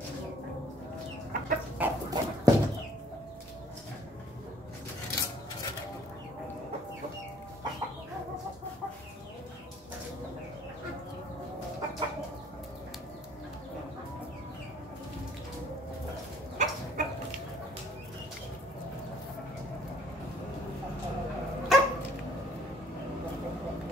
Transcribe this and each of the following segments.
Yeah.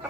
Ha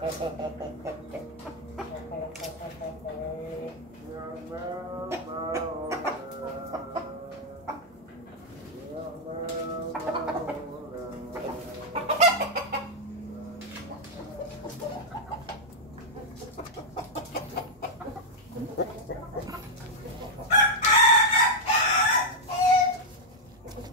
ha ha ha ha.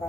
Ha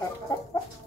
ha ha.